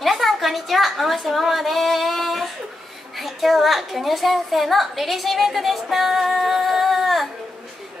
皆さんこんにちはママシママです。はい今日は巨乳先生のリリースイベントでした。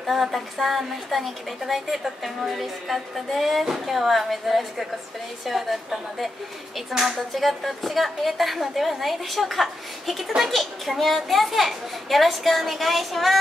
どうたくさんの人に来ていただいてとっても嬉しかったです。今日は珍しくコスプレ衣装だったのでいつもと違った私が見れたのではないでしょうか。引き続き巨乳先生よろしくお願いします。